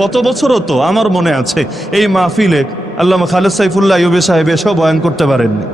গত বছরও তো আমার মনে আছে, এই মাহফিলে আল্লাহ খালেদ সাইফুল্লাহ ইউবি সাহেব এসেও বয়ান করতে পারেননি।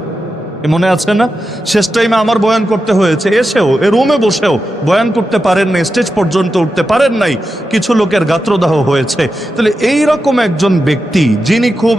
মনে আছে না? শেষ টাইমে আমার বয়ান করতে হয়েছে। এসেও, এ রুমে বসেও বয়ান করতে পারেন নাই স্টেজ পর্যন্ত উঠতে পারেন নাই, কিছু লোকের গাত্রদাহ হয়েছে। তাহলে এই রকম একজন ব্যক্তি, যিনি খুব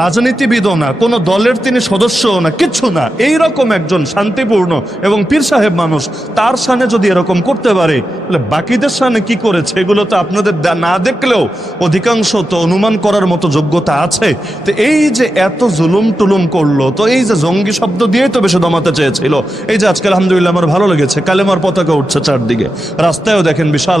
রাজনীতিবিদও না, কোনো দলের তিনি সদস্যও না, কিছু না, এই রকম একজন শান্তিপূর্ণ এবং পীর সাহেব মানুষ, তার সামনে যদি এরকম করতে পারে, তাহলে বাকিদের সামনে কি করেছে? এগুলো তো আপনাদের না দেখলেও অধিকাংশ তো অনুমান করার মতো যোগ্যতা আছে। তো এই যে এত জুলুম টুলুম করল, তো এই যে জঙ্গি শব্দ দিয়েই তো বেশি দমাতে চেয়েছিল। এই যে আজকে আলহামদুলিল্লাহ আমার ভালো লেগেছে, কালেমার পতাকা উঠছে চারদিকে। রাস্তায়ও দেখেন বিশাল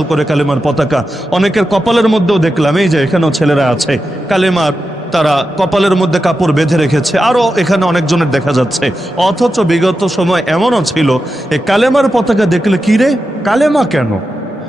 করে কালেমার পতাকা। অনেকের কপালের মধ্যেও দেখলাম, এই যে এখানেও ছেলেরা আছে, কালেমার তারা কপালের মধ্যে কাপড় বেঁধে রেখেছে। আরও এখানে অনেকজনের দেখা যাচ্ছে। অথচ বিগত সময় এমনও ছিল, এ কালেমার পতাকা দেখলে কি রে? কালেমা কেন?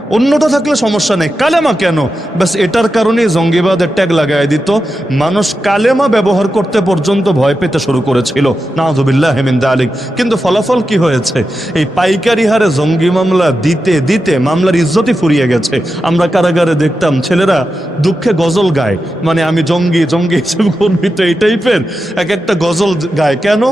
অন্যটা থাকলে সমস্যা নেই। কালেমা কেন? ব্যাস, এটার কারণে জঙ্গিবাদের ট্যাগ লাগাই দিত। মানুষ কালেমা ব্যবহার করতে পর্যন্ত ভয় পেতে শুরু করেছিল। নাহজুবিল্লাহ হেমিন্দা আলিক কিন্তু ফলাফল কি হয়েছে? এই পাইকারি হারে জঙ্গি মামলা দিতে দিতে মামলার ইজ্জতই ফুরিয়ে গেছে। আমরা কারাগারে দেখতাম, ছেলেরা দুঃখে গজল গায়। মানে আমি জঙ্গি জঙ্গি হিসেবে গর্বিত এই টাইপের এক একটা গজল গায়। কেন?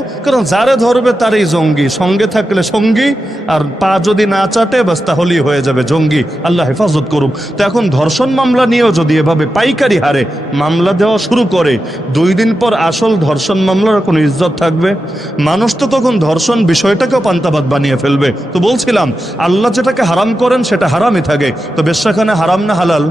কারণ যারে ধরবে তারই জঙ্গি। সঙ্গে থাকলে সঙ্গী, আর পা যদি না চাটে বাস তাহলেই হয়ে যাবে জঙ্গি। আল্লাহ হেফাজত করুক। তো এখন ধর্ষণ মামলা নিয়েও যদি এভাবে পাইকারি হারে মামলা দেওয়া শুরু করে, দুই দিন পর আসল ধর্ষণ মামলার কোনো ইজ্জত থাকবে? মানুষ তো তখন ধর্ষণ বিষয়টাকেও পান্তাবাদ বানিয়ে ফেলবে। তো বলছিলাম, আল্লাহ যেটাকে হারাম করেন সেটা হারামই থাকে। তো বেশ্যাখানে হারাম না হালাল?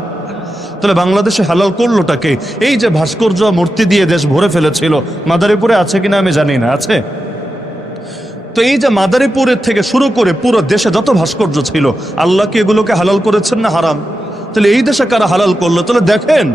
তাহলে বাংলাদেশে হালাল করলোটাকে এই যে ভাস্কর্য মূর্তি দিয়ে দেশ ভরে ফেলেছিল, মাদারীপুরে আছে কিনা আমি জানি না। আছে? তো এই যে মাদারীপুরের থেকে শুরু করে পুরো দেশে যত ভাস্কর্য ছিল, আল্লাহ কি এগুলোকে হালাল করেছেন না হারাম? তাহলে এই দেশে কারা হালাল করল? তাহলে দেখেন,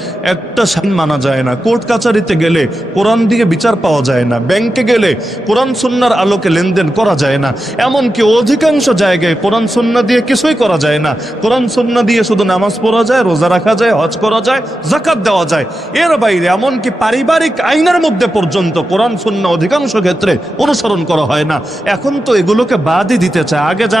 একটা সাইন মানা যায় না। কোর্ট কাচারিতে গেলে কোরআন দিয়ে বিচার পাওয়া যায় না। ব্যাংকে গেলে কোরআন সুন্নার আলোকে লেনদেন করা যায় না। এমনকি অধিকাংশ জায়গায় কোরআন সুন্না দিয়ে কিছুই করা যায় না। কোরআন সুন্না দিয়ে শুধু নামাজ পড়া যায়, রোজা রাখা যায়, হজ করা যায় জাকাত দেওয়া যায়। এর বাইরে এমনকি পারিবারিক আইনের মধ্যে পর্যন্ত কোরআন সুন্না অধিকাংশ ক্ষেত্রে অনুসরণ করা হয় না। এখন তো এগুলোকে বাদই দিতে চায়। আগে যা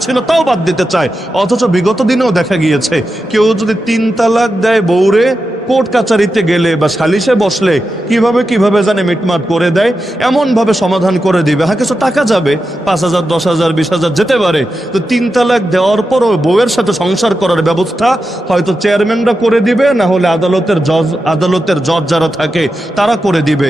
ছিল তাও বাদ দিতে চায়। অথচ বিগত দিনেও দেখা গিয়েছে, কেউ যদি তিন তালাক দেয় বউরে কোর্ট কাচারিতে গেলে বা সালিশে বসলে কীভাবে কীভাবে জানে মিটমাট করে দেয়? এমনভাবে সমাধান করে দিবে। হ্যাঁ কিছু টাকা যাবে। পাঁচ হাজার, দশ হাজার, বিশ হাজার, যেতে পারে। তো তিন তালাক দেওয়ার পরও বউয়ের সাথে সংসার করার ব্যবস্থা হয়তো চেয়ারম্যানরা করে দিবে, না হলে আদালতের জজ আদালতের জজ যারা থাকে তারা করে দিবে।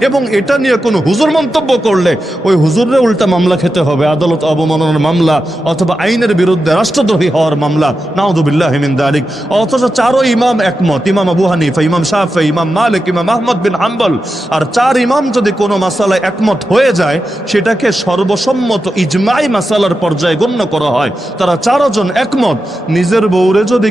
এবং এটা নিয়ে কোনো হুজুর মন্তব্য করলে ওই হুজুরে উল্টা মামলা খেতে হবে। আদালত অবমাননার মামলা অথবা আইনের বিরুদ্ধে রাষ্ট্রদ্রোহী হওয়ার মামলা। নাউদুবিল্লাহ হিমিন দালিক। অথচ চারো ইমাম একমত। ইমাম আবু হানিফা ইমাম শাফে, ইমাম মালিক, ইমাম আহমদ বিন হাম্বল। আর চার ইমাম যদি কোনো মাসালায় একমত হয়ে যায়, সেটাকে সর্বসম্মত ইজমাই মাসালার পর্যায়ে গণ্য করা হয়। তারা চারজন একমত, নিজের বউরে যদি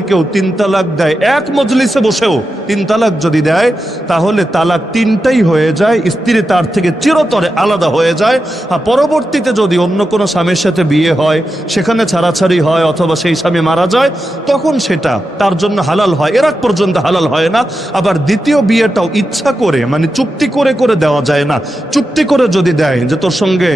কেউ তিন তালাক দেয়, এক মজলিসে বসেও তিন তালাক যদি দেয়, তাহলে তালাক তিনটাই হয়ে যায়, স্ত্রী তার থেকে চিরতরে আলাদা হয়ে যায়। আর পরবর্তীতে যদি অন্য কোনো স্বামীর সাথে বিয়ে হয়, সেখানে ছাড়াছাড়ি হয় অথবা সেই স্বামী মারা যায়, তখন সেটা তার জন্য হালাল হয়। এরাক পর্যন্ত হালাল হয় না। আবার দ্বিতীয় বিয়েটাও ইচ্ছা করে মানে চুক্তি করে করে দেওয়া যায় না। চুক্তি করে যদি দেয় যে তোর সঙ্গে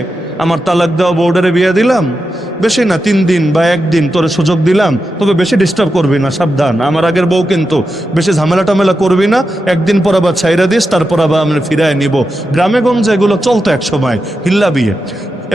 আমার তালাক দেওয়া বোর্ডারে বিয়ে দিলাম, বেশি না তিন দিন বা একদিন তোরে সুযোগ দিলাম তবে বেশি ডিস্টার্ব করবি না, সাবধান। আমার আগের বউ কিন্তু বেশি ঝামেলা টামেলা করবি না, একদিন পর আবার ছাইরা দিস, তারপর আবার আমরা ফিরায় নিব। গ্রামে গঞ্জে এগুলো চলতো এক সময় হিল্লা বিয়ে।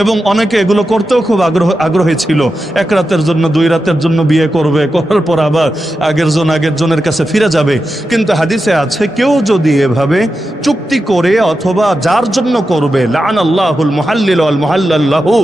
এবং অনেকে এগুলো করতেও খুব আগ্রহ, আগ্রহী ছিল। এক রাতের জন্য, দুই রাতের জন্য বিয়ে করবে, করার পর আবার আগের জন, আগের জনের কাছে ফিরে যাবে। কিন্তু হাদিসে আছে, কেউ যদি এভাবে চুক্তি করে অথবা যার জন্য করবে লান আল্লাহুল মুহাল্লিল আল মুহাল্লাল্লাহু,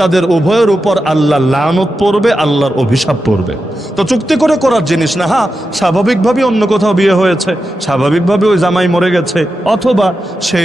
তাদের উভয়ের উপর আল্লাহ লানত পড়বে, আল্লাহর অভিশাপ পড়বে। তো চুক্তি করে করার জিনিস না হ্যাঁ স্বাভাবিকভাবে অন্য কোথাও বিয়ে হয়েছে স্বাভাবিকভাবে ওই জামাই মরে গেছে, অথবা সে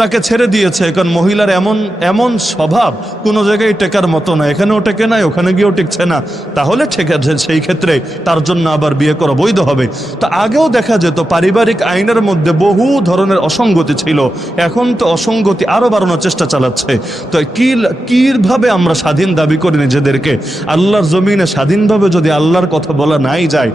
তাকে ছেড়ে দিয়েছে, কারণ মহিলার এমন এমন স্বভাব কোনো জায়গায় টেকার মতো না এখানেও টেকে নাই, ওখানে গিয়েও টিকছে না। তাহলে ঠিক আছে সেই ক্ষেত্রে তার জন্য আবার বিয়ে করা বৈধ হবে। তো আগেও দেখা যেত, পারিবারিক আইনের মধ্যে বহু ধরনের অসঙ্গতি ছিল। এখন তো অসঙ্গতি আরও বাড়ানোর চেষ্টা চালাচ্ছে। তো কি, কীভাবে আমরা স্বাধীন দাবি করি নিজেদেরকে? আল্লাহর জমিনে স্বাধীনভাবে যদি আল্লাহর কথা বলা নাই যায়,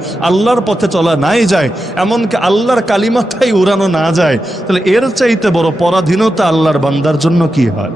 আল্লাহর পথে চলা নাই যায়, এমনকি আল্লাহর কালিমাথাই উড়ানো না যায়, তাহলে এর চাইতে বড় পরাধীনতা আল্লাহর বান্দার জন্য কি হয়?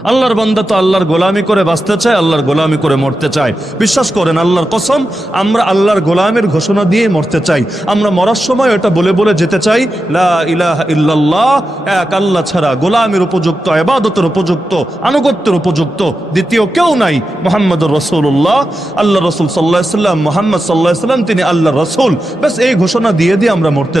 আল্লাহর বান্দা তো আল্লাহর গোলামি করে বাঁচতে চায়, আল্লাহর গোলামি করে মরতে চায়। বিশ্বাস করেন, আল্লাহর কসম, আমরা আল্লাহর গোলামের ঘোষণা দিয়ে মরতে চাই। আমরা মরার সময় এটা বলে বলে যেতে চাই, লা ইলাহা ইল্লাল্লাহ এক আল্লাহ ছাড়া, গোলামের উপযুক্ত, এবাদতের উপযুক্ত, আনুগত্যের উপযুক্ত, দ্বিতীয় কেউ নাই মোহাম্মদ রসুল্লাহ আল্লাহ রসুল সাল্লাহ সাল্লাম, মোহাম্মদ সাল্লাহ সাল্লাম, তিনি আল্লাহ রসুল। ব্যাস, এই ঘোষণা দিয়ে দিয়ে আমরা মরতে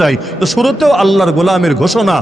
চাই। তো শুরুতেও আল্লাহর গোলামের ঘোষণা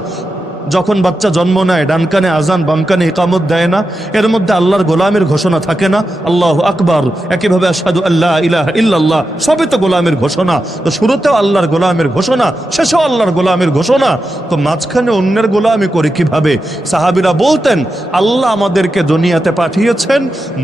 যখন বাচ্চা জন্ম নেয় ডানকানে আজান বামকানে ইকামত দেয় না, এর মধ্যে আল্লাহর গোলামের ঘোষণা থাকে না, আল্লাহ আকবর। একইভাবে আসাদু আল্লাহ ইলাহ ইল্লাল্লাহ, সবই তো গোলামের ঘোষণা। তো শুরুতেও আল্লাহর গোলামের ঘোষণা, শেষেও আল্লাহর গোলামের ঘোষণা। তো মাঝখানে অন্যের গোলামি করে কীভাবে? সাহাবিরা বলতেন, আল্লাহ আমাদেরকে দুনিয়াতে পাঠিয়েছেন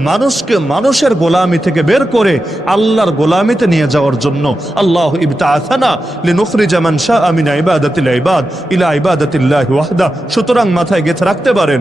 মানুষকে মানুষের গোলামি থেকে বের করে আল্লাহর গোলামিতে নিয়ে যাওয়ার জন্য। আল্লাহ ইবতাআসানা লিনুখরিজা মান শাআ মিন ইবাদাতিল ইবাদ, ইলা ইবাদাতিল্লাহি ওয়াহদা, সুতরাং মাথায় গেঁথে রাখতে পারেন,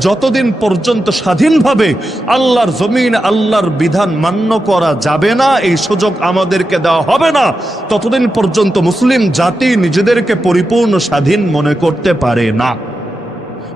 যতদিন পর্যন্ত স্বাধীনভাবে আল্লাহর জমিন, আল্লাহর বিধান মান্য করা যাবে না, এই সুযোগ আমাদেরকে দেওয়া হবে না, ততদিন পর্যন্ত মুসলিম জাতি নিজেদেরকে পরিপূর্ণ স্বাধীন মনে করতে পারে না।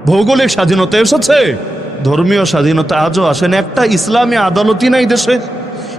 ভৌগোলিক স্বাধীনতা এসেছে, ধর্মীয় স্বাধীনতা আজও আসেন, একটা ইসলামী আদালতই নাই দেশে।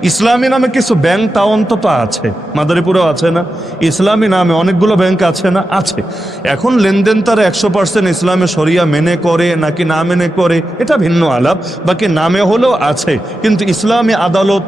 ইসলামী নামে কিছু ব্যাংক তা অন্তত আছে। মাদারীপুরেও আছে না। ইসলামী নামে অনেকগুলো ব্যাংক আছে না? আছে। এখন লেনদেন তারা একশো পার্সেন্ট ইসলামে শরিয়া মেনে করে নাকি না মেনে করে, এটা ভিন্ন আলাপ। বাকি নামে হলেও আছে। কিন্তু ইসলামী আদালত,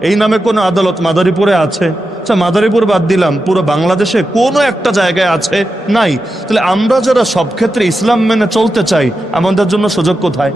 এই নামে কোনো আদালত মাদারীপুরে আছে? আচ্ছা মাদারীপুর বাদ দিলাম। পুরো বাংলাদেশে কোনো একটা জায়গায় আছে? নাই। তাহলে আমরা যারা সব ক্ষেত্রে ইসলাম মেনে চলতে চাই, আমাদের জন্য সুযোগ কোথায়?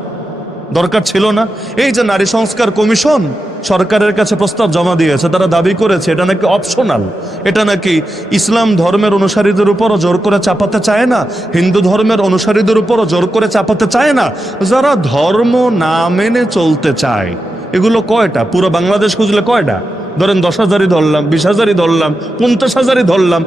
দরকার ছিল না। এই যে নারী সংস্কার কমিশন সরকারের কাছে প্রস্তাব জমা দিয়েছে, তারা দাবি করেছে, এটা নাকি অপশনাল, এটা নাকি ইসলাম ধর্মের অনুসারীদের উপরও জোর করে চাপাতে চায় না, হিন্দু ধর্মের অনুসারীদের উপরও জোর করে চাপাতে চায় না, যারা ধর্ম না মেনে চলতে চায়। এগুলো কয়টা? পুরো বাংলাদেশ খুঁজলে কয়টা? ধরেন দশ হাজারই ধরলাম, বিশ হাজারই ধরলাম, পঞ্চাশ হাজারই ধরলাম,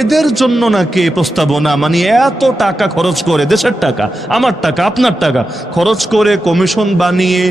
এদের জন্য নাকি প্রস্তাবনা? মানে এত টাকা খরচ করে, দেশের টাকা, আমার টাকা, আপনার টাকা, খরচ করে কমিশন বানিয়ে,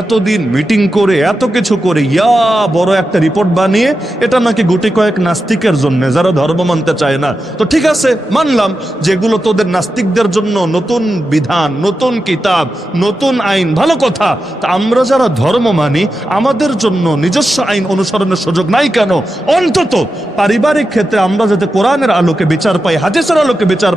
এতদিন মিটিং করে, এত কিছু করে, ইয়া বড় একটা রিপোর্ট বানিয়ে, এটা নাকি গুটি কয়েক নাস্তিকের জন্য, যারা ধর্ম মানতে চায় না। তো ঠিক আছে, মানলাম, যেগুলো তোদের নাস্তিকদের জন্য নতুন বিধান, নতুন কিতাব, নতুন আইন, ভালো কথা। তা আমরা যারা ধর্ম মানি, আমাদের জন্য নিজস্ব আইন অনুসরণের সুযোগ নাই কেন? অন্তত পারিবারিক ক্ষেত্রে আমরা যাতে কোরআনের আলোকে বিচার পাই, হাদিসের আলোকে বিচার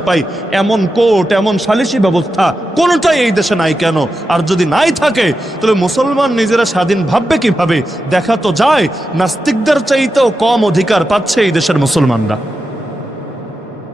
পাই, এমন কোর্ট, এমন সালিসি ব্যবস্থা কোনোটাই এই দেশে নাই কেন? আর যদি নাই থাকে, তাহলে মুসলমান নিজেরা স্বাধীন ভাববে কীভাবে? দেখা তো যায়, নাস্তিকদের চাইতেও কম অধিকার পাচ্ছে এই দেশের মুসলমানরা।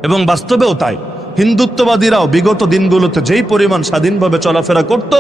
এবং বাস্তবেও তাই। হিন্দুত্ববাদীরাও বিগত দিনগুলোতে যেই পরিমাণ স্বাধীনভাবে চলাফেরা করত,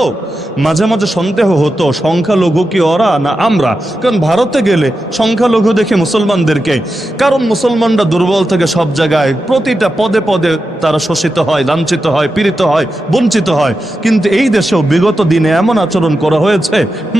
মাঝে মাঝে সন্দেহ হতো, সংখ্যালঘু কি ওরা না আমরা? কারণ ভারতে গেলে সংখ্যালঘু দেখে মুসলমানদেরকে, কারণ মুসলমানরা দুর্বল থেকে সব জায়গায় প্রতিটা পদে পদে তারা শোষিত হয়, লাঞ্ছিত হয়, পীড়িত হয়, বঞ্চিত হয়। কিন্তু এই দেশেও বিগত দিনে এমন আচরণ করা হয়েছে,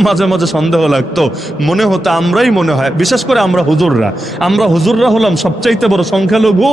মাঝে মাঝে সন্দেহ লাগতো, মনে হতো আমরাই মনে হয়, বিশেষ করে আমরা হুজুররা। আমরা হুজুররা হলাম সবচাইতে বড় সংখ্যালঘু,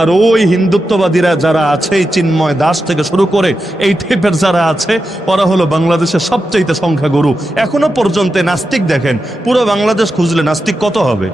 আর ওই হিন্দুত্ববাদীরা যারা আছে, এই চিন্ময় দাস থেকে শুরু করে এই টাইপের যারা আছে, ওরা হলো বাংলাদেশের সবচাইতে সংখ্যাগুরু। এখনও পর্যন্ত নাস্তিক দেখেন, পুরো বাংলাদেশ খুঁজলে নাস্তিক কত হবে?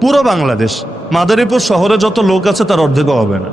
পুরো বাংলাদেশ। মাদারীপুর শহরে যত লোক আছে, তার অর্ধেকও হবে না।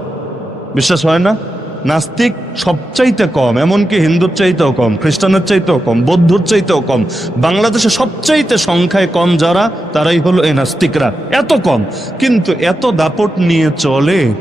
বিশ্বাস হয় না? নাস্তিক সবচাইতে কম, এমনকি হিন্দুর চাইতেও কম, খ্রিস্টানের চাইতেও কম, বৌদ্ধর চাইতেও কম। বাংলাদেশে সবচাইতে সংখ্যায় কম যারা, তারাই হলো এই নাস্তিকরা। এত কম। কিন্তু এত দাপট নিয়ে চলে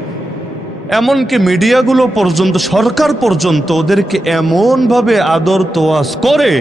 এমনকি মিডিয়াগুলো পর্যন্ত, সরকার পর্যন্ত ওদেরকে এমনভাবে আদর তোয়াজ করে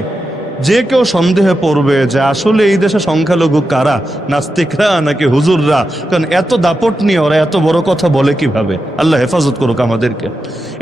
যে কেউ সন্দেহে পড়বে যে আসলে এই দেশে সংখ্যালঘু কারা? নাস্তিকরা নাকি হুজুররা? কারণ এত দাপট নিয়ে ওরা এত বড় কথা বলে কীভাবে? আল্লাহ হেফাজত করুক আমাদেরকে।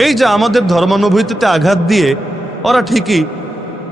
এই যে আমাদের ধর্মানুভূতিতে আঘাত দিয়ে ওরা ঠিকই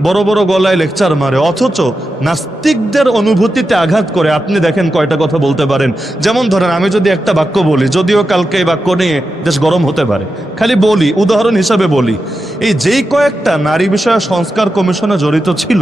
বড় বড় গলায় লেকচার মারে। অথচ নাস্তিকদের অনুভূতিতে আঘাত করে। আপনি দেখেন কয়টা কথা বলতে পারেন। যেমন ধরেন, আমি যদি একটা বাক্য বলি, যদিও কালকে এই বাক্য নিয়ে দেশ গরম হতে পারে। খালি বলি, উদাহরণ হিসাবে বলি। এই যেই কয়েকটা নারী বিষয়ে সংস্কার কমিশনে জড়িত ছিল,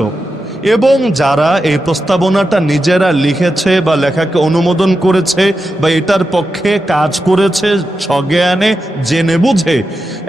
এবং যারা এই প্রস্তাবনাটা নিজেরা লিখেছে বা লেখাকে অনুমোদন করেছে বা এটার পক্ষে কাজ করেছে, সজ্ঞানে, জেনে বুঝে,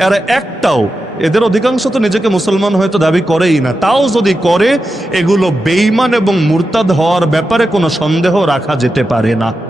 এরা একটাও এদের অধিকাংশ তো নিজেকে মুসলমান হয়তো দাবি করেই না। তাও যদি করে, এগুলো বেইমান এবং মুরতাদ হওয়ার ব্যাপারে কোনো সন্দেহ রাখা যেতে পারে না।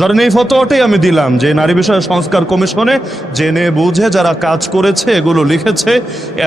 ধরেন এই ফতোয়াটাই আমি দিলাম যে নারী বিষয় সংস্কার কমিশনে জেনে বুঝে যারা কাজ করেছে, এগুলো লিখেছে,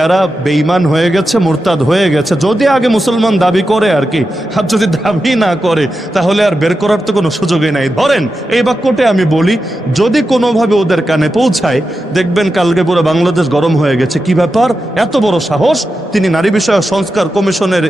এরা বেইমান হয়ে গেছে, মুরতাদ হয়ে গেছে। যদি আগে মুসলমান দাবি করে আর কি, আর যদি দাবি না করে, তাহলে আর বের করার তো কোনো সুযোগই নাই। ধরেন, এই বাক্যটা আমি বলি, যদি কোনোভাবে ওদের কানে পৌঁছায়, দেখবেন কালকে পুরো বাংলাদেশ গরম হয়ে গেছে। কি ব্যাপার? এত বড় সাহস? তিনি নারী বিষয়ক সংস্কার কমিশনের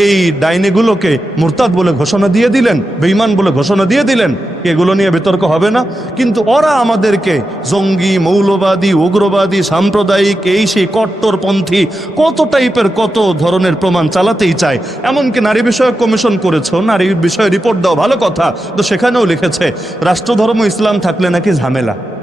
এই ডাইনিগুলোকে মুরতাদ বলে ঘোষণা দিয়ে দিলেন বেইমান বলে ঘোষণা দিয়ে দিলেন। এগুলো নিয়ে বিতর্ক হবে না। কিন্তু ওরা আমাদেরকে জঙ্গি, মৌলবাদী, উগ্রবাদী, সাম্প্রদায়িক, এই সেই কট্টরপন্থী, কত টাইপের কত ধরনের প্রমাণ চালাতেই চায়। এমনকি নারী বিষয়ক কমিশন করেছ নারী বিষয়ে রিপোর্ট দাও ভালো কথা। তো সেখানেও লিখেছে, রাষ্ট্রধর্ম ইসলাম থাকলে নাকি ঝামেলা।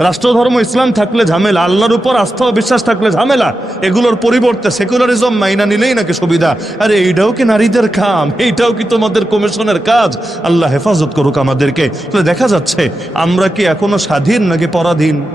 রাষ্ট্রধর্ম, ইসলাম থাকলে ঝামেলা, আল্লাহর উপর আস্থা ও বিশ্বাস থাকলে ঝামেলা, এগুলোর পরিবর্তে সেকুলারিজম মাইনা নিলেই নাকি সুবিধা। আরে এইটাও কি নারীদের কাম? এইটাও কি তোমাদের কমিশনের কাজ? আল্লাহ হেফাজত করুক আমাদেরকে। তাহলে দেখা যাচ্ছে, আমরা কি এখনও স্বাধীন নাকি পরাধীন?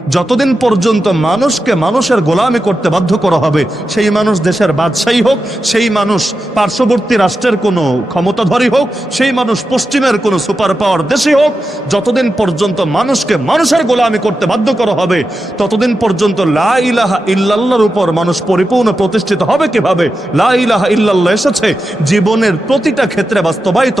যতদিন পর্যন্ত মানুষকে মানুষের গোলামি করতে বাধ্য করা হবে, সেই মানুষ দেশের বাদশাহী হোক, সেই মানুষ পার্শ্ববর্তী রাষ্ট্রের কোনো ক্ষমতাধরী হোক, সেই মানুষ পশ্চিমের কোনো সুপার পাওয়ার দেশে হোক, যতদিন পর্যন্ত মানুষকে মানুষের গোলামি করতে বাধ্য করা হবে, ততদিন পর্যন্ত লা ইলাহা ইল্লাল্লাহর উপর মানুষ পরিপূর্ণ প্রতিষ্ঠিত হবে কীভাবে? লা ইলাহা ইল্লাল্লাহ এসেছে জীবনের প্রতিটা ক্ষেত্রে বাস্তবায়িত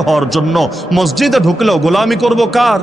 হওয়ার জন্য। মসজিদে ঢুকলেও গোলামি করব কার?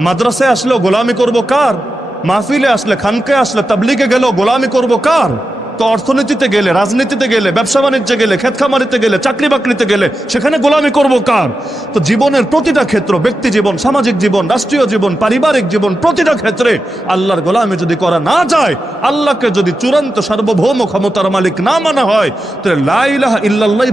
মাদ্রাসায় আসলেও গোলামি করব কার? মাহফিলে আসলে খানকে আসলে তাবলিগে গেল গোলামি করব কার? তো অর্থনীতিতে গেলে, রাজনীতিতে গেলে, ব্যবসা বাণিজ্যে গেলে খেতখামারিতে গেলে, চাকরি বাকরিতে গেলে, সেখানে গোলামি করব কার? তো জীবনের প্রতিটা ক্ষেত্র, ব্যক্তি জীবন, সামাজিক জীবন, রাষ্ট্রীয় জীবন, পারিবারিক জীবন, প্রতিটা ক্ষেত্রে আল্লাহর গোলামি যদি করা না যায়, আল্লাহকে যদি চূড়ান্ত সার্বভৌম ক্ষমতার মালিক না মানা হয়, তাহলে লাইলাহ ইল্লাল্লাহ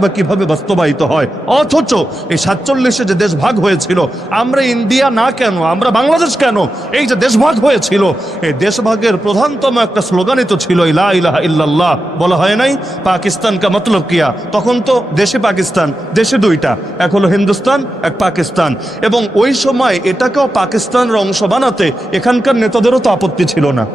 বা কীভাবে বাস্তবায়িত হয়? অথচ এই সাতচল্লিশে যে দেশ ভাগ হয়েছিল, আমরা ইন্ডিয়া না কেন, আমরা বাংলাদেশ কেন, এই যে দেশ ভাগ হয়েছিল, এই দেশভাগের প্রধানতম একটা স্লোগানই তো ছিল লা ইলাহা ইল্লাল্লাহ। বলা হয় নাই পাকিস্তান কা মতলব কিয়া। তখন তো দেশে পাকিস্তান, দেশে দুইটা, এক হলো হিন্দুস্তান, এক পাকিস্তান। এবং ওই সময় এটাকেও পাকিস্তানের অংশ বানাতে এখানকার নেতাদেরও তো আপত্তি ছিল না।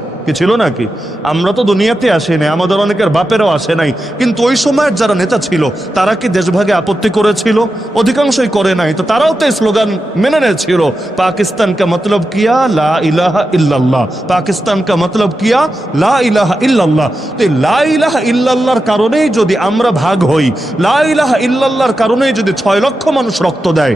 কি ছিল নাকি? আমরা তো দুনিয়াতে আসি নাই, আমাদের অনেকের বাপেরও আসে নাই। কিন্তু ওই সময়ের যারা নেতা ছিল, তারা কি দেশভাগে আপত্তি করেছিল? অধিকাংশই করে নাই। তো তারাও তো এই স্লোগান মেনে নিয়েছিল পাকিস্তান কা মতলব কিয়া? লা ইলাহা ইল্লাল্লাহ। পাকিস্তান কা মতলব কিয়া? লা ইলাহা ইল্লাল্লাহ। তো লা ইলাহা ইল্লাল্লাহর কারণেই যদি আমরা ভাগ হই, লা ইলাহা ইল্লাল্লাহর কারণেই যদি ছয় লক্ষ মানুষ রক্ত দেয়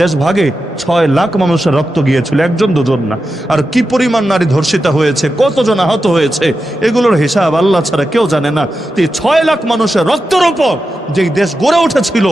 দেশ ভাগে ছয় লাখ মানুষের রক্ত গিয়েছিল, একজন দুজন না। আর কি পরিমাণ নারী ধর্ষিতা হয়েছে, কতজন আহত হয়েছে। এগুলোর হিসাব আল্লাহ ছাড়া কেউ জানে না। তো ছয় লাখ মানুষের রক্তের উপর যেই দেশ গড়ে উঠেছিল,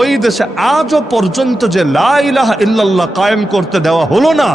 ওই দেশে আজও পর্যন্ত যে লা ইলাহা ইল্লাল্লাহ কায়েম করতে দেওয়া হলো না,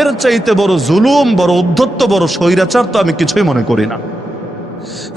এর চাইতে বড় জুলুম, বড় উদ্ধত্ত, বড় স্বৈরাচার তো আমি কিছুই মনে করি না।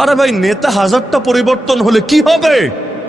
আরে ভাই, নেতা হাজারটা পরিবর্তন হলে কি হবে?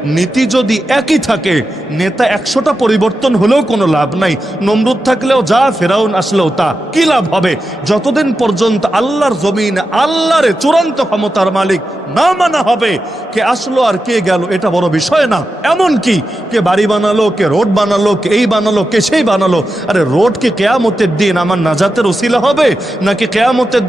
নীতি যদি একই থাকে, নেতা একশোটা পরিবর্তন হলেও কোনো লাভ নাই। নমরুদ থাকলেও যা, ফেরাউন আসলেও তা। কি লাভ হবে? যতদিন পর্যন্ত আল্লাহর জমিন, আল্লাহরে চূড়ান্ত ক্ষমতার মালিক না মানা হবে, কে আসলো আর কে গেল এটা বড় বিষয় না। এমন কি? কে বাড়ি বানালো, কে রোড বানালো, কে এই বানালো, কে সেই বানালো। আরে রোড কি কেয়ামতের দিন আমার নাজাতের ওসিলা হবে? নাকি কেয়ামতের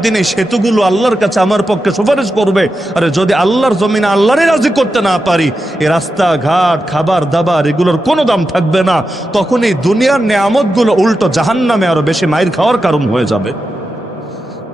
দিন সেতুগুলো আল্লাহর কাছে আমার পক্ষে সুপারিশ করবে? আরে যদি আল্লাহর জমিনে আল্লাহরই রাজি করতে না পারি, এ রাস্তা ঘাট খাবার দাবার এগুলোর কোনো দাম থাকবে না। তখন এই দুনিয়ার নেয়ামতগুলো উল্টো জাহান্নামে আরও বেশি মায়ের খাওয়ার কারণ হয়ে যাবে।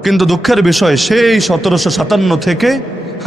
কিন্তু দুঃখের বিষয়, সেই সতেরোশো সাতান্ন থেকে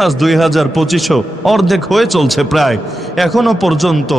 আজ দুই হাজার পঁচিশও অর্ধেক হয়ে চলছে প্রায়। এখনও পর্যন্ত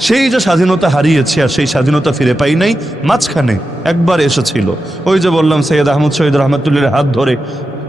সেই যে স্বাধীনতা হারিয়েছি আর সেই স্বাধীনতা ফিরে পাই নাই, মাঝখানে একবার এসেছিল। ওই যে বললাম, সৈয়দ আহমদ শহীদ রহমতুল্লাহ হাত ধরে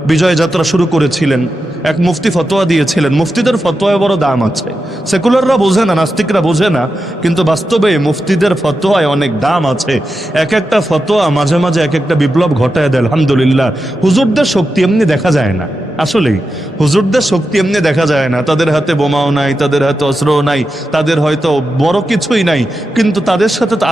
বিজয় যাত্রা শুরু করেছিলেন। এক মুফতি ফতোয়া দিয়েছিলেন। মুফতিদের ফতোয়ায় বড় দাম আছে। সেকুলাররা বোঝে না, নাস্তিকরা বোঝে না, কিন্তু বাস্তবে মুফতিদের ফতোয়ায় অনেক দাম আছে। এক একটা ফতোয়া মাঝে মাঝে এক একটা বিপ্লব ঘটায় দেয়, আলহামদুলিল্লাহ। হুজুরদের শক্তি এমনি দেখা যায় না। আসলেই, হুজুরদের শক্তি এমনি দেখা যায় না। তাদের হাতে বোমাও নাই, তাদের হাতে অস্ত্রও নাই, তাদের হয়তো বড় কিছুই নাই, কিন্তু তাদের সাথে তো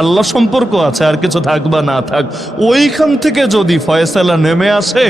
আল্লাহ সম্পর্ক আছে, আর কিছু থাক বা না থাক, ওইখান থেকে যদি ফয়সালা নেমে আসে,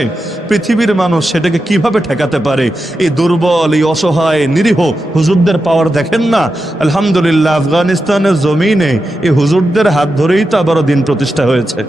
পৃথিবীর মানুষ সেটাকে কীভাবে ঠেকাতে পারে? এই দুর্বল, এই অসহায়, নিরীহ হুজুরদের পাওয়ার দেখেন না? আলহামদুলিল্লাহ, আফগানিস্তানের জমিনে এই হুজুরদের হাত ধরেই তো আবারও দিন প্রতিষ্ঠা হয়েছে।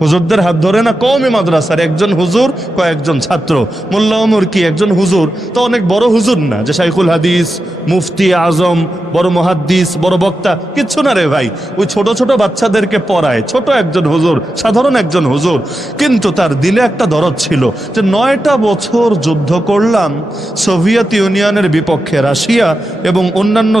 হুজুরদের হাত ধরে না কমই মাদ্রাসার একজন হুজুর, কয়েকজন ছাত্র। মোল্লা কি একজন হুজুর? তো অনেক বড় হুজুর না? যে শাইখুল হাদিস, মুফতি আজম, বড় মহাদ্দিস, বড় বক্তা, কিচ্ছু না রে ভাই। ওই ছোট ছোট বাচ্চাদেরকে পড়ায়, ছোট একজন হুজুর, সাধারণ একজন হুজুর। কিন্তু তার দিলে একটা দরদ ছিল যে নয়টা বছর যুদ্ধ করলাম, সোভিয়েত ইউনিয়নের বিপক্ষে রাশিয়া এবং অন্যান্য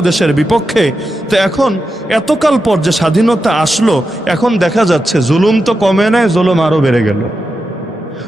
দেশের বিপক্ষে। তো এখন এতকাল পর যে স্বাধীনতা আসলো, এখন দেখা যাচ্ছে জুলুম তো কমে নেয় জুলুম আরও বেড়ে গেল।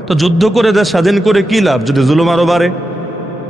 তো যুদ্ধ করে দেশ স্বাধীন করে কি লাভ? যদি জুলুম আরও বাড়ে,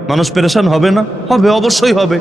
মানুষ পেরেশান হবে না? হবে, অবশ্যই হবে।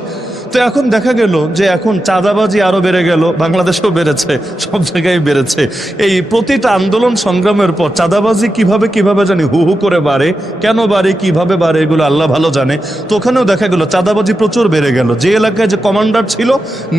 তো এখন দেখা গেল যে এখন চাঁদাবাজি আরও বেড়ে গেল, বাংলাদেশেও বেড়েছে, সব জায়গায় বেড়েছে। এই প্রতিটা আন্দোলন সংগ্রামের পর চাঁদাবাজি কীভাবে কীভাবে জানি হু হু করে বাড়ে, কেন বাড়ে, কীভাবে বাড়ে, এগুলো আল্লাহ ভালো জানে। তো ওখানেও দেখা গেল চাঁদাবাজি প্রচুর বেড়ে গেল। যে এলাকায় যে কমান্ডার ছিল,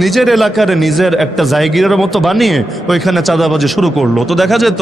নিজের এলাকার নিজের একটা জায়গিরের মতো বানিয়ে ওইখানে চাঁদাবাজি শুরু করল। তো দেখা যেত,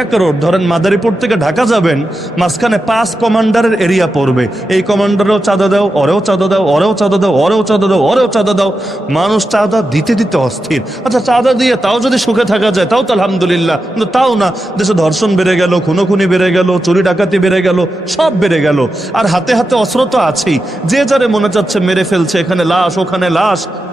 এক রোড, ধরেন মাদারীপুর থেকে ঢাকা যাবেন, মাঝখানে পাঁচ কমান্ডারের এরিয়া পড়বে। এই কমান্ডারেও চাঁদা দাও, ওরেও চাঁদা দাও, ওরেও চাঁদা দাও, ওরেও চাঁদা দাও ওরেও চাঁদা দাও, মানুষ চাঁদা দিতে দিতে অস্থির। আচ্ছা চাঁদা দিয়ে তাও যদি সুখে থাকা যায়, তাও তো আলহামদুলিল্লাহ। কিন্তু তাও না, দেশে ধর্ষণ বেড়ে গেল, খুনোখুনি বেড়ে গেল, চুরি ডাকাতি বেড়ে গেল, সব বেড়ে গেল। আর হাতে হাতে অস্ত্র তো আছেই। যে যারে মনে চাচ্ছে মেরে ফেলছে, এখানে লাশ, ওখানে লাশ,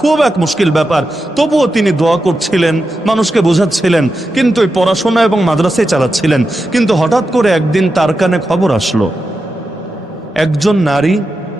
খুব এক মুশকিল ব্যাপার। তবুও তিনি দোয়া করছিলেন, মানুষকে বোঝাচ্ছিলেন, কিন্তু ওই পড়াশোনা এবং মাদ্রাসায় চালাচ্ছিলেন। কিন্তু হঠাৎ করে একদিন তার কানে খবর আসলো। একজন নারী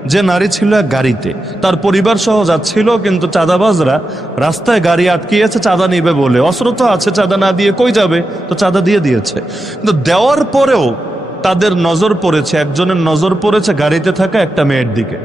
যে নারী ছিল এক গাড়িতে। তার পরিবার সহ যাচ্ছিল, কিন্তু চাঁদাবাজরা রাস্তায় গাড়ি আটকিয়েছে, চাঁদা নিবে বলে। অস্ত্র তো আছে, চাঁদা না দিয়ে কই যাবে? তো চাঁদা দিয়ে দিয়েছে। কিন্তু দেওয়ার পরেও তাদের নজর পড়েছে, একজনের নজর পড়েছে গাড়িতে থাকা একটা মেয়ের দিকে।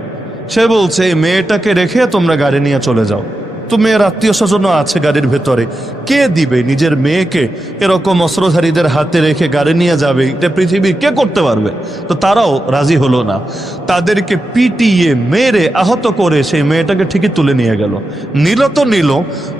সে বলছে, এই মেয়েটাকে রেখে তোমরা গাড়ি নিয়ে চলে যাও। তো মেয়ের আত্মীয় স্বজনও আছে গাড়ির ভেতরে। কে দিবে নিজের মেয়েকে? এরকম অস্ত্রধারীদের হাতে রেখে গাড়ি নিয়ে যাবে, এটা পৃথিবী কে করতে পারবে? তো তারাও রাজি হলো না। তাদেরকে পিটিয়ে মেরে আহত করে সেই মেয়েটাকে ঠিকই তুলে নিয়ে গেল। নিল তো নিল,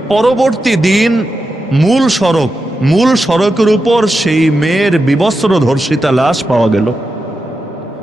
পরবর্তী দিন মূল সড়ক, মূল সড়কের উপর সেই মেয়ের বিবস্ত্র ধর্ষিতা লাশ পাওয়া গেল।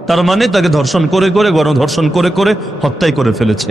তার মানে তাকে ধর্ষণ করে করে গণধর্ষণ করে করে হত্যাই করে ফেলেছে।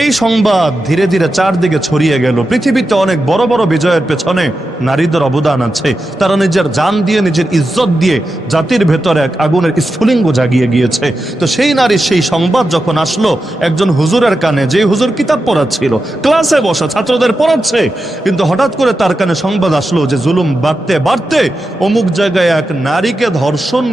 এই সংবাদ ধীরে ধীরে চারদিকে ছড়িয়ে গেল। পৃথিবীতে অনেক বড় বড় বিজয়ের পেছনে নারীদের অবদান আছে। তারা নিজের জান দিয়ে, নিজের ইজ্জত দিয়ে জাতির ভেতরে এক আগুনের স্ফুলিঙ্গ জাগিয়ে গিয়েছে। তো সেই নারীর সেই সংবাদ যখন আসলো, একজন হুজুরের কানে, যে হুজুর কিতাব পড়াচ্ছিল, ক্লাসে বসা ছাত্রদের পড়াচ্ছে, কিন্তু হঠাৎ করে তার কানে সংবাদ আসলো যে জুলুম বাড়তে বাড়তে অমুক জায়গায় এক নারীকে ধর্ষণ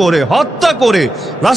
করে, হত্যা করে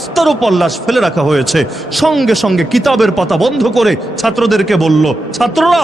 রাস্তার উপর লাশ ফেলে রাখা হয়েছে। সঙ্গে সঙ্গে কিতাবের পাতা বন্ধ করে ছাত্রদেরকে বলল, ছাত্ররা,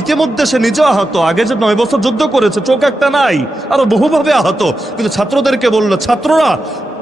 ইতিমধ্যে সে নিজে আহত। আগে যে নয় বছর যুদ্ধ করেছে, চোখ একটা নাই, আরও বহুভাবে আহত। কিন্তু ছাত্রদেরকে বলল, ছাত্ররা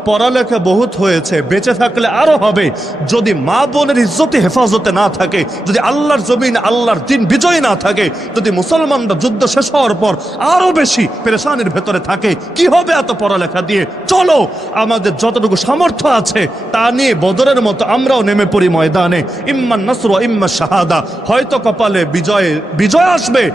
পড়ালেখা বহুত হয়েছে, বেঁচে থাকলে আরও হবে। যদি মা বোনের ইজ্জতি হেফাজতে না থাকে, যদি আল্লাহর জমিন, আল্লাহর দিন বিজয় না থাকে, যদি মুসলমানরা যুদ্ধ শেষ হওয়ার পর আরও বেশি পেরেশানির ভেতরে থাকে, কি হবে এত পড়ালেখা দিয়ে? চলো, আমাদের যতটুকু সামর্থ্য আছে, তা নিয়ে বদরের মতো আমরাও নেমে পড়ি ময়দানে। ইম্মান নসর ইম্মা শাহাদা। হয়তো কপালে বিজয়ে, বিজয় আসবে,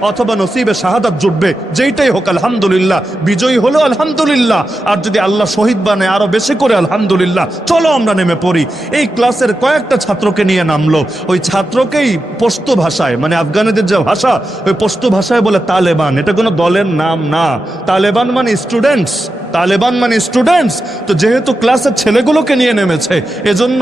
অথবা নসিবে শাহাদাত জুটবে, যেইটাই হোক, আলহামদুলিল্লাহ। বিজয়ী হলো আলহামদুলিল্লাহ। আর যদি আল্লাহ শহীদ বানে আরও বেশি করে আলহামদুলিল্লাহ। চলো আমরা নেমে পড়ি। এই ক্লাসের কয়েকটা ছাত্রকে নিয়ে নামলো। ওই ছাত্রকেই পশতু ভাষায় মানে আফগানিদের যে ভাষা, ওই পশতু ভাষায় বলে তালেবান। এটা কোনো দলের নাম না। তালেবান মানে স্টুডেন্টস তালেবান মানে স্টুডেন্টস তো যেহেতু ক্লাসের ছেলেগুলোকে নিয়ে নেমেছে, এজন্য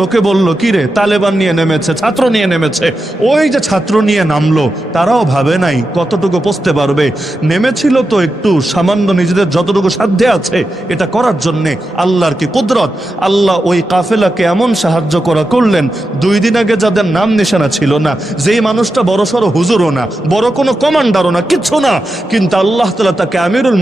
লোকে বলল কি রে তালেবান নিয়ে নেমেছে, ছাত্র নিয়ে নেমেছে। ওই যে ছাত্র নিয়ে নামলো, তারাও ভাবে নাই কতটুকু পৌঁছতে পারবে। নেমেছিল তো একটু, সামান্য নিজেদের যতটুকু সাধ্যে আছে, এটা করার জন্যে আল্লাহর কি কুদরত? আল্লাহ ওই কাফেলাকে এমন সাহায্য করা করলেন, দুই দিন আগে যাদের নাম নিশানা ছিল না, যেই মানুষটা বড় সড়ো হুজুরও না, বড় কোনো কমান্ডারও না, কিচ্ছু না। কিন্তু আল্লাহ তালা তাকে আমিরুল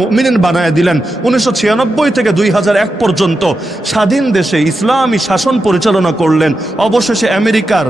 মিনিন বানায় দিলেন উনিশশো ছিয়ানব্বই থেকে দুই হাজার এক পর্যন্ত। স্বাধীন দেশে ইসলামী শাসন পরিচালনা করলেন, অবশেষে আমেরিকার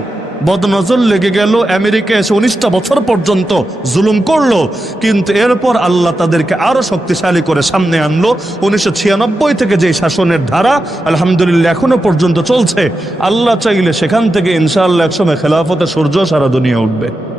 বদনজর লেগে গেল, আমেরিকা এসে উনিশটা বছর পর্যন্ত জুলুম করল। কিন্তু এরপর আল্লাহ তাদেরকে আরও শক্তিশালী করে সামনে আনলো। উনিশশো ছিয়ানব্বই থেকে যে শাসনের ধারা, আলহামদুলিল্লাহ, এখনও পর্যন্ত চলছে। আল্লাহ চাইলে সেখান থেকে ইনশাআল্লাহ একসময় খেলাফতে সূর্য সারা দুনিয়া উঠবে।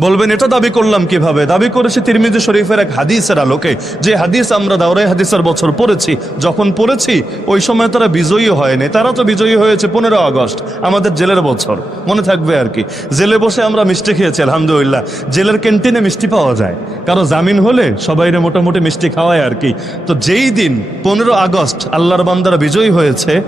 বলবেন, এটা দাবি করলাম কীভাবে? দাবি করেছি তিরমিজি শরীফের এক হাদিসের আলোকে। যে হাদিস আমরা দাওরাই হাদিসের বছর পড়েছি, যখন পড়েছি, ওই সময় তারা বিজয়ী হয়নি। তারা তো বিজয়ী হয়েছে পনেরো আগস্ট, আমাদের জেলের বছর। মনে থাকবে আর কি। জেলে বসে আমরা মিষ্টি খেয়েছি, আলহামদুলিল্লাহ। জেলের ক্যান্টিনে মিষ্টি পাওয়া যায়। কারও জামিন হলে সবাইরে মোটামুটি মিষ্টি খাওয়ায় আর কি। তো যেই দিন, পনেরো আগস্ট, আল্লাহর বান্দারা বিজয়ী হয়েছে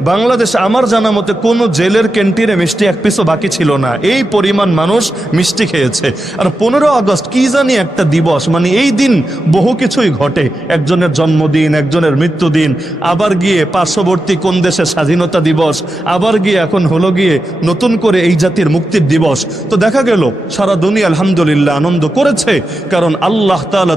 বাংলাদেশে আমার জানা মতে কোনো জেলের ক্যান্টিনে মিষ্টি এক পিসও বাকি ছিল না। এই পরিমাণ মানুষ মিষ্টি খেয়েছে। আর পনেরো আগস্ট কি জানি একটা দিবস মানে এই দিন বহু কিছুই ঘটে। একজনের জন্মদিন, একজনের মৃত্যুদিন, আবার গিয়ে পার্শ্ববর্তী কোন দেশের স্বাধীনতা দিবস, আবার গিয়ে এখন হলো গিয়ে নতুন করে এই জাতির মুক্তির দিবস। তো দেখা গেল, সারা দুনিয়া আলহামদুলিল্লাহ আনন্দ করেছে, কারণ আল্লাহ তাআলা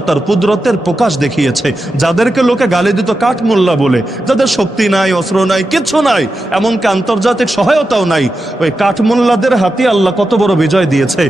তার কুদরতের প্রকাশ দেখিয়েছে। যাদেরকে লোকে গালি দিত কাঠমোল্লা বলে, যাদের শক্তি নাই, অস্ত্র নাই কিচ্ছু নাই, এমনকি আন্তর্জাতিক সহায়তাও নাই। ওই কাঠমোল্লাদের হাতে আল্লাহ কত বড় বিজয় দিয়েছে।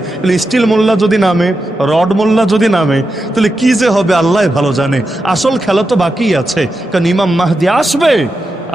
স্টিল মোল্লা যদি নামে, রড মোল্লা যদি নামে, তাহলে কি যে হবে আল্লাহ ভালো জানে। আসল খেলা তো বাকি আছে, কারণ ইমাম মাহদি আসবে,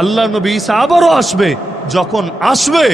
আল্লাহ নবী ঈসা আবারও আসবে। যখন আসবে,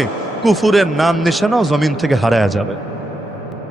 কুফুরের নাম নিশানাও জমিন থেকে হারায়া যাবে।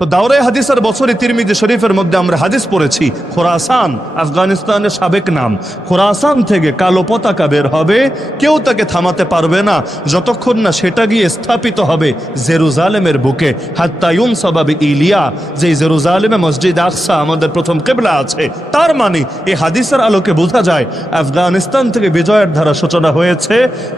তো দাওরে হাদিসের বছরে তিরমিজি শরীফের মধ্যে আমরা হাদিস পড়েছি, খোরাসান, আফগানিস্তানের সাবেক নাম। খোরাসান থেকে কালো পতাকা বের হবে, কেউ তাকে থামাতে পারবে না, যতক্ষণ না সেটা গিয়ে স্থাপিত হবে জেরুজালেমের বুকে। হাত্তায়ুন সবাবে ইলিয়া যে জেরুজালেমে মসজিদ আকসা আমাদের প্রথম কেবলা আছে, তার মানে এই হাদিসের আলোকে বোঝা যায়, আফগানিস্তান থেকে বিজয়ের ধারা সূচনা হয়েছে,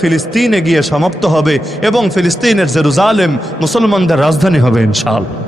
ফিলিস্তিনে গিয়ে সমাপ্ত হবে এবং ফিলিস্তিনের জেরুজালেম মুসলমানদের রাজধানী হবে ইনশাআল্লাহ।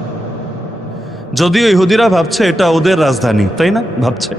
যদিও ইহুদিরা ভাবছে এটা ওদের রাজধানী, তাই না? ভাবছে।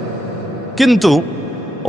কিন্তু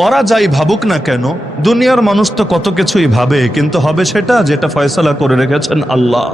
ওরা যাই ভাবুক না কেন, দুনিয়ার মানুষ তো কত কিছুই ভাবে, কিন্তু হবে সেটা যেটা ফয়সলা করে রেখেছেন আল্লাহ।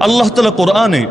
আল্লাহ তালা কোরআনে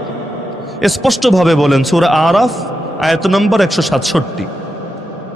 স্পষ্টভাবে বলেন, সুরা আরাফ, আয়াত নম্বর একশো সাতষট্টি।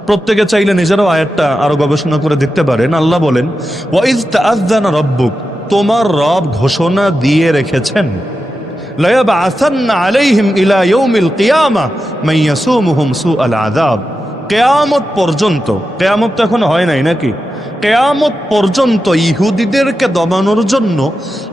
প্রত্যেকে চাইলে নিজেরাও আয়াতটা আরও গবেষণা করে দেখতে পারেন। আল্লাহ বলেন ওয়াইজ তাআযানা রব্বুক, তোমার রব ঘোষণা দিয়ে রেখেছেন। ليبعثن عليهم إلى يوم القيامة من يسومهم سوء العذاب. কেয়ামত পর্যন্ত, কেয়ামত তো এখন হয় নাই নাকি? কেয়ামত পর্যন্ত ইহুদিদেরকে দমানোর জন্য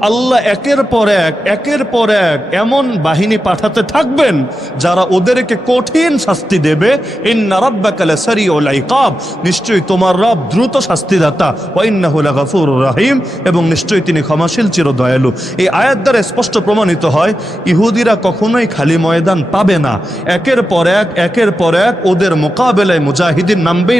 আল্লাহ একের পর এক, একের পর এক এমন বাহিনী পাঠাতে থাকবেন যারা ওদেরকে কঠিন শাস্তি দেবে। ইন্না রাব্বাকা লাসারিউল ইকাব নিশ্চয়ই তোমার রব দ্রুত শাস্তিদাতা। ওয়া ইন্নাহু লাগাফুরুর রহিম। এবং নিশ্চয়ই তিনি ক্ষমাশীল চির দয়ালু এই আয়াত দ্বারা স্পষ্ট প্রমাণিত হয়, ইহুদিরা কখনোই খালি ময়দান পাবে না। একের পর এক, একের পর এক ওদের মোকাবেলায় মুজাহিদিন নামবেই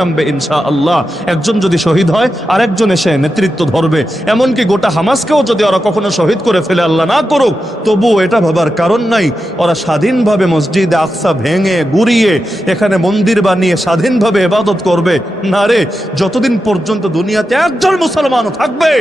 নামবে ইনশা আল্লাহ একজন যদি শহীদ হয়, আরেকজন এসে নেতৃত্ব ধরবে। এমনকি গোটা হামাসকেও যদি ওরা কখনো শহীদ করে ফেলে, আল্লাহ না করুক, তবুও এটা ভাবার কারণ নাই। ওরা স্বাধীনভাবে মসজিদ আকসা ভেঙে, গুড়িয়ে, এখানে মন্দির বানিয়ে স্বাধীনভাবে এবাদত করবে। না রে, যতদিন পর্যন্ত দুনিয়াতে একজন মুসলমানও থাকবে,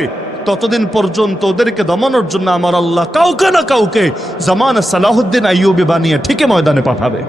ততদিন পর্যন্ত ওদেরকে দমানোর জন্য আমার আল্লাহ কাউকে না কাউকে জামান সালাহুদ্দিন আইয়ুবি বানিয়ে ঠিকই ময়দানে পাঠাবে।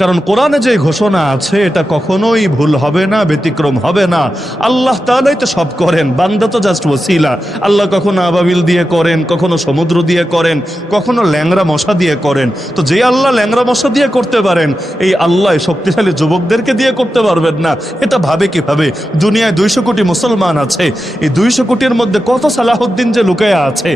কারণ কোরআনে যে ঘোষণা আছে, এটা কখনোই ভুল হবে না, ব্যতিক্রম হবে না। আল্লাহ তালাই তো সব করেন, বান্দা তো জাস্ট ওসিলা। আল্লাহ কখনো আবাবিল দিয়ে করেন, কখনো সমুদ্র দিয়ে করেন, কখনো ল্যাংরা মশা দিয়ে করেন। তো যে আল্লাহ ল্যাংরা মশা দিয়ে করতে পারেন, এই আল্লাহ শক্তিশালী যুবকদেরকে দিয়ে করতে পারবেন না। এটা ভাবে কীভাবে? দুনিয়ায় দুইশো কোটি মুসলমান আছে। এই দুইশো কোটির মধ্যে কত সালাহুদ্দিন যে লুকায়া আছে,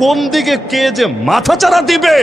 কোন দিকে কে যে মাথা চারা দিবে?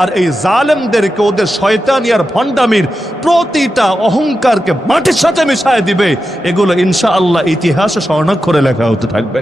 আর এই জালেমদেরকে, ওদের শয়তানি আর ভণ্ডামির প্রতিটা অহংকারকে মাটির সাথে মিশায় দিবে। এগুলো ইনশা আল্লাহ ইতিহাসে স্বর্ণাক্ষরে লেখা হতে থাকবে।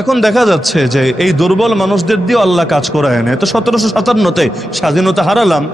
এখন দেখা যাচ্ছে যে এই দুর্বল মানুষদের দিয়ে আল্লাহ কাজ করায় নেয়। তো সতেরোশো সাতান্নতে স্বাধীনতা হারালাম।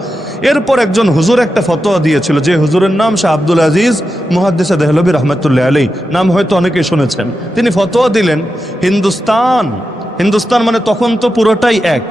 এরপর একজন হুজুর একটা ফতোয়া দিয়েছিল যে হুজুরের নাম শাহ আব্দুল আজিজ মুহাদ্দিসা দেহলবী রহমতুল্লাহ আলী নাম হয়তো অনেকেই শুনেছেন। তিনি ফতোয়া দিলেন, হিন্দুস্তান। হিন্দুস্তান মানে তখন তো পুরোটাই এক।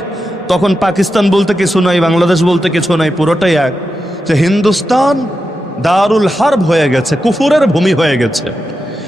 তখন পাকিস্তান বলতে কিছু নাই, বাংলাদেশ বলতে কিছু নাই, পুরোটাই এক। যে হিন্দুস্তান দারুল হার্ব হয়ে গেছে, কুফুরের ভূমি হয়ে গেছে।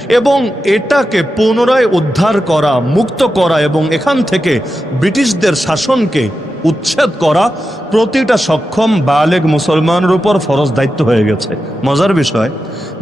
এবং এটাকে পুনরায় উদ্ধার করা, মুক্ত করা এবং এখান থেকে ব্রিটিশদের শাসনকে উচ্ছেদ করা প্রতিটা সক্ষম বালেগ মুসলমানের উপর ফরজ দায়িত্ব হয়ে গেছে। মজার বিষয়,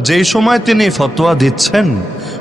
যেই সময় তিনি ফতোয়া দিচ্ছেন,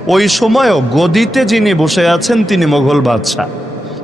ওই সময়ও গদিতে যিনি বসে আছেন, তিনি মোগল বাদশাহ।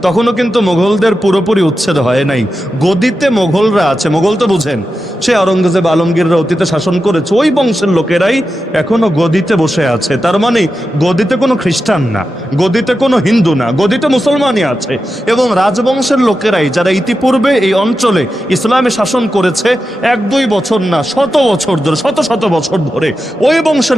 তখনও কিন্তু মোগলদের পুরোপুরি উচ্ছেদ হয় নাই। গদিতে মোগলরা আছে মোগল তো বুঝেন। সে আওরঙ্গজেব আলমগীররা অতীতে শাসন করেছে, ওই বংশের লোকেরাই এখনও গদিতে বসে আছে। তার মানে গদিতে কোনো খ্রিস্টান না, গদিতে কোনো হিন্দু না, গদিতে মুসলমানই আছে। এবং রাজবংশের লোকেরাই যারা ইতিপূর্বে এই অঞ্চলে ইসলামে শাসন করেছে, এক দুই বছর না, শত বছর ধরে, শত শত বছর ধরে ওই বংশের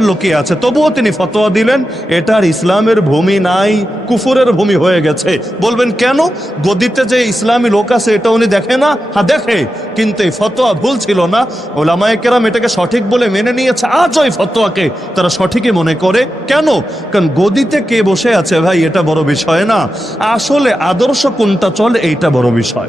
লোকই আছে। তবুও তিনি ফতোয়া দিলেন, এটার ইসলামের ভূমি নাই, কুফুরের ভূমি হয়ে গেছে। বলবেন কেন? গদিতে যে ইসলামী লোক আছে, এটা উনি দেখে না? হ্যাঁ দেখে, কিন্তু এই ফতোয়া ভুল ছিল না। ওলামায়ে কেরাম এটাকে সঠিক বলে মেনে নিয়েছে। আজ ওই ফতোয়াকে তারা সঠিকই মনে করে। কেন? কারণ গদিতে কে বসে আছে ভাই, এটা বড় বিষয় না। আসলে আদর্শ কোনটা চলে, এইটা বড় বিষয়।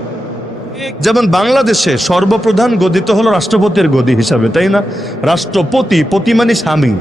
যেমন বাংলাদেশে সর্বপ্রধান গদিত হলো রাষ্ট্রপতির গদি হিসাবে, তাই না? রাষ্ট্রপতি পতি মানে স্বামী।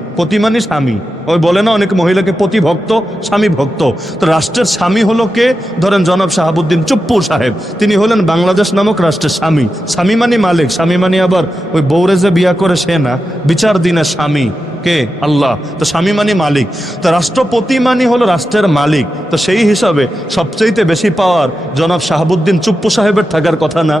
পতি মানে স্বামী। ওই বলে না, অনেক মহিলাকে পতি ভক্ত, স্বামী ভক্ত। তো রাষ্ট্রের স্বামী হলো কে? ধরেন জনাব শাহাবুদ্দিন চুপ্পু সাহেব। তিনি হলেন বাংলাদেশ নামক রাষ্ট্রের স্বামী। স্বামী মানে মালিক, স্বামী মানে আবার ওই বৌরে যে বিয়া করে সে না। বিচার দিনের স্বামী। কে? আল্লাহ। তো স্বামী মানে মালিক। তো রাষ্ট্রপতি মানে হলো রাষ্ট্রের মালিক। তো সেই হিসাবে সবচাইতে বেশি পাওয়ার জনাব শাহাবুদ্দিন চুপ্পু সাহেবের থাকার কথা না।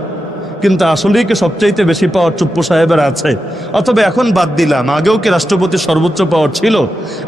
কিন্তু আসলেই কি সবচাইতে বেশি পাওয়ার চুপ্পু সাহেবের আছে? অথবা এখন বাদ দিলাম, আগেও কি রাষ্ট্রপতির সর্বোচ্চ পাওয়ার ছিল?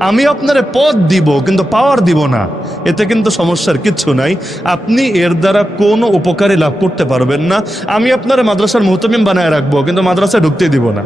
আমি আপনারে পদ দিব, কিন্তু পাওয়ার দিব না। এতে কিন্তু সমস্যার কিচ্ছু নাই। আপনি এর দ্বারা কোনো উপকারী লাভ করতে পারবেন না। আমি আপনার মাদ্রাসার মুহতমিম বানায় রাখব, কিন্তু মাদ্রাসায় ঢুকতে দিব না।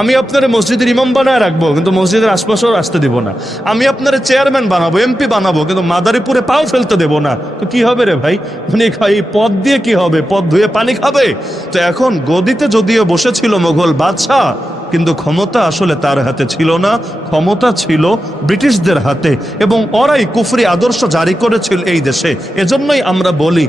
আমি আপনার মসজিদের ইমাম বানায় রাখব, কিন্তু মসজিদের আশপাশেও আসতে দিব না। আমি আপনার চেয়ারম্যান বানাবো, এমপি বানাবো, কিন্তু মাদারীপুরে পাও ফেলতে দেবো না। তো কি হবে রে ভাই? মানে এই পদ দিয়ে কি হবে? পদ ধুয়ে পানি খাবে? তো এখন গদিতে যদিও বসেছিল মোঘল বাদশাহ, কিন্তু ক্ষমতা আসলে তার হাতে ছিল না। ক্ষমতা ছিল ব্রিটিশদের হাতে, এবং ওরাই কুফরি আদর্শ জারি করেছিল এই দেশে। এজন্যই আমরা বলি,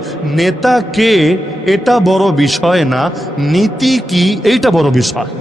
নেতা কে, এটা বড় বিষয় না, নীতি কি, এইটা বড় বিষয়।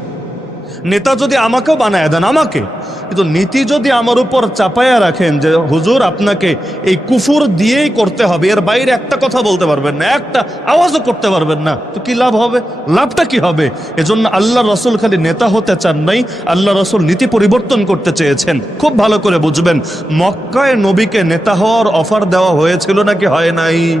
নেতা যদি আমাকেও বানায় দেন, আমাকে। কিন্তু নীতি যদি আমার উপর চাপায়া রাখেন যে, হুজুর, আপনাকে এই কুফুর দিয়েই করতে হবে, এর বাইরে একটা কথা বলতে পারবেন না, একটা আওয়াজও করতে পারবেন না, তো কি লাভ হবে? লাভটা কি হবে? এজন্য আল্লাহ রসুল খালি নেতা হতে চান নাই, আল্লাহ রসুল নীতি পরিবর্তন করতে চেয়েছেন। খুব ভালো করে বুঝবেন, মক্কায় নবীকে নেতা হওয়ার অফার দেওয়া হয়েছিল নাকি হয় নাই?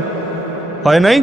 হয় নাই?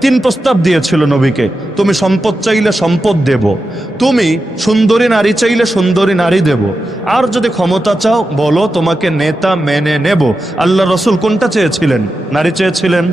তিন প্রস্তাব দিয়েছিল নবীকে, তুমি সম্পদ চাইলে সম্পদ দেব, তুমি সুন্দরী নারী চাইলে সুন্দরী নারী দেব, আর যদি ক্ষমতা চাও, বলো তোমাকে নেতা মেনে নেব। আল্লাহ রসুল কোনটা চেয়েছিলেন? নারী চেয়েছিলেন?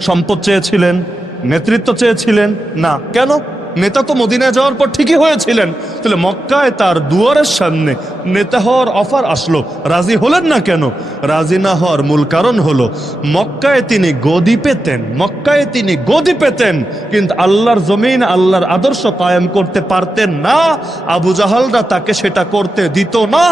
সম্পদ চেয়েছিলেন? নেতৃত্ব চেয়েছিলেন? না। কেন? নেতা তো মদিনায় যাওয়ার পর ঠিকই হয়েছিলেন। তাহলে মক্কায় তার দুয়ারের সামনে নেতা হওয়ার অফার আসলো। রাজি হলেন না কেন? রাজি না হওয়ার মূল কারণ হলো, মক্কায় তিনি গদি পেতেন, মক্কায় তিনি গদি পেতেন, কিন্তু আল্লাহর জমিন, আল্লাহর আদর্শ কায়েম করতে পারতেন না, আবু জাহালরা তাকে সেটা করতে দিত না,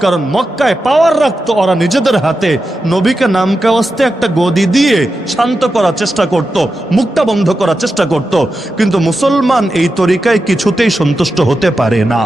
কারণ মক্কায় পাওয়ার রাখতো ওরা নিজেদের হাতে। নবীকে নামকাওয়াস্তে একটা গদি দিয়ে শান্ত করার চেষ্টা করত, মুখটা বন্ধ করার চেষ্টা করত, কিন্তু মুসলমান এই তরিকায় কিছুতেই সন্তুষ্ট হতে পারে না।